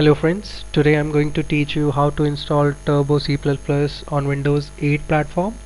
Hello friends, today I'm going to teach you how to install Turbo C++ on Windows 8 platform.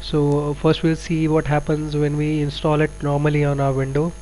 So first we'll see what happens when we install it normally on our window.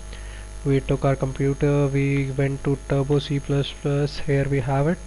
We took our computer, we went to Turbo C++, here we have it.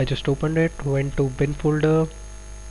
I just opened it, went to bin folder,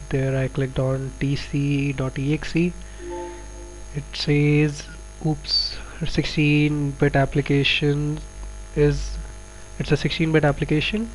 there I clicked on tc.exe. It says, oops, 16-bit application is it's a 16-bit application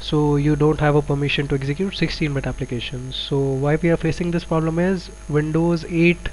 so you don't have a permission to execute 16-bit applications so why we are facing this problem is Windows 8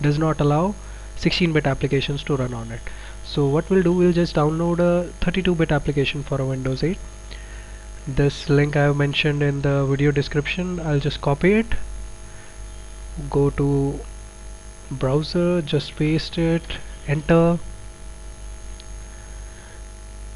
does not allow 16-bit applications to run on it. So what we'll do we'll just download a 32-bit application for a Windows 8 this link I have mentioned in the video description I'll just copy it go to browser just paste it enter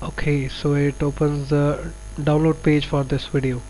okay so it opens the download page for this video.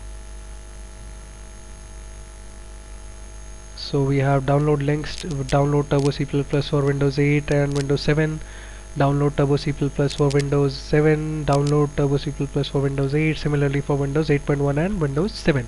So we have download links download Turbo C++ for Windows 8 and Windows 7 download Turbo C++ for Windows 7 download Turbo C++ for Windows 8 similarly for Windows 8.1 and Windows 7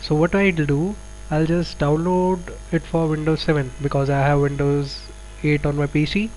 so what I'll do I'll just download it for Windows 7 because I have Windows 8 on my PC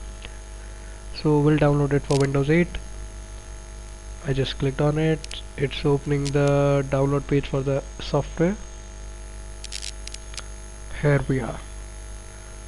so we'll download it for Windows 8 I just clicked on it. It's opening the download page for the software. Here we are.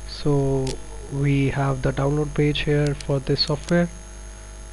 So we have the download page here for this software.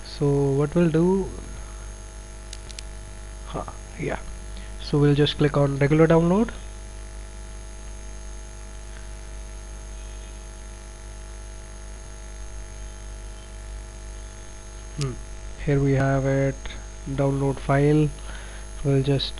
So what we'll do huh, yeah. So we'll just click on regular download. Hmm here we have it. Download file. We'll just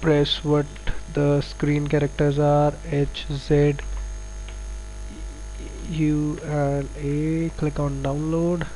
press what the screen characters are. H Z U and A. Click on download.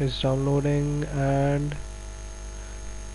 It's downloading and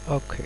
okay.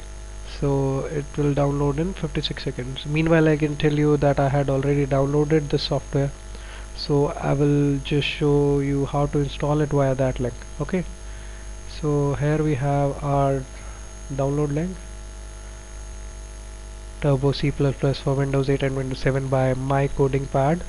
So it will download in 56 seconds. Meanwhile I can tell you that I had already downloaded the software so I will just show you how to install it via that link okay? So here we have our download link. Turbo C++ for Windows 8 and Windows 7 by my coding pad.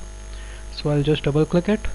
So I'll just double click it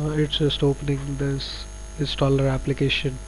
uh, it's just opening this installer application.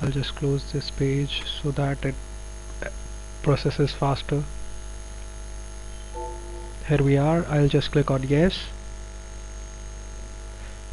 I'll just close this page so that it processes faster. Here we are. I'll just click on yes.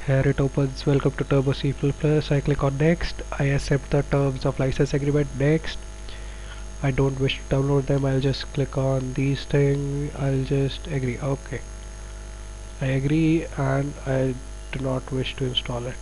Here it opens. Welcome to Turbo C++ I click on next. I accept the terms of license agreement. Next. I don't wish to download them. I'll just click on these things I'll just agree. Okay I agree and I do not wish to install it.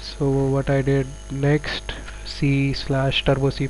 So what I did next C slash turbo C++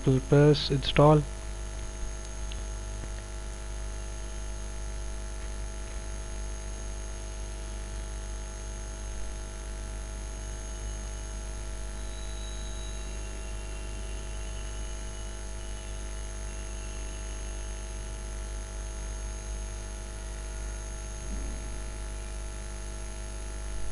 install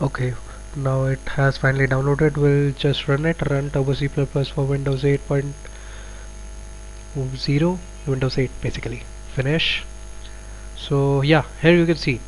okay now it has finally downloaded. We'll just run it. Run turbo c++ for windows 8.0 windows 8 basically. Finish. So yeah here you can see.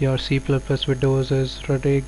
Your c++ windows is running.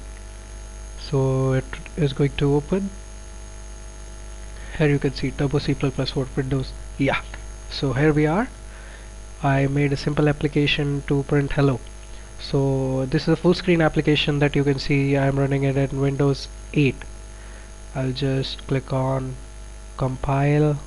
So it is going to open. Here you can see turbo c++ for windows. Yeah. So here we are. I made a simple application to print hello so this is a full screen application that you can see. I'm running it in Windows 8 I'll just click on compile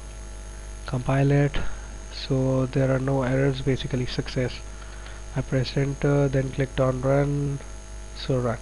compile it. So there are no errors basically success. I pressed enter then clicked on run. So run.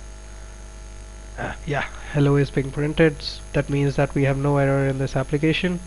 Uh, yeah hello is being printed. That means that we have no error in this application.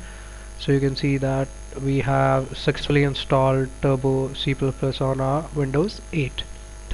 So you can see that we have successfully installed Turbo C++ on our Windows 8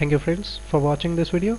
thank you friends for watching this video.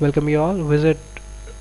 Welcome you all. Visit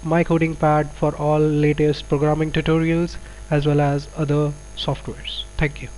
my coding pad for all latest programming tutorials as well as other softwares. Thank you